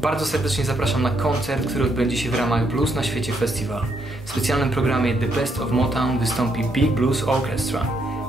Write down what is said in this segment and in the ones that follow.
Bardzo serdecznie zapraszam na koncert, który odbędzie się w ramach Blues na świecie Festival. W specjalnym programie The Best of Motown wystąpi Big Blues Orchestra.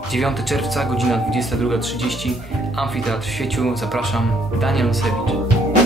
9 czerwca, godzina 22.30, Amfiteatr w Świeciu. Zapraszam, Daniel Nosewicz.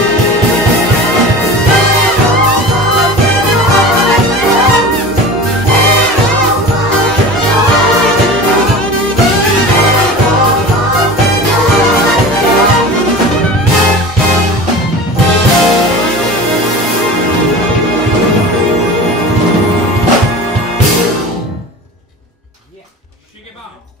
Come.